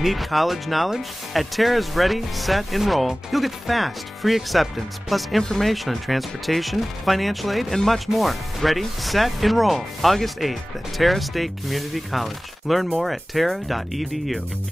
Need college knowledge? At Terra's Ready, Set, Enroll, you'll get fast, free acceptance, plus information on transportation, financial aid, and much more. Ready, Set, Enroll. August 8th at Terra State Community College. Learn more at terra.edu.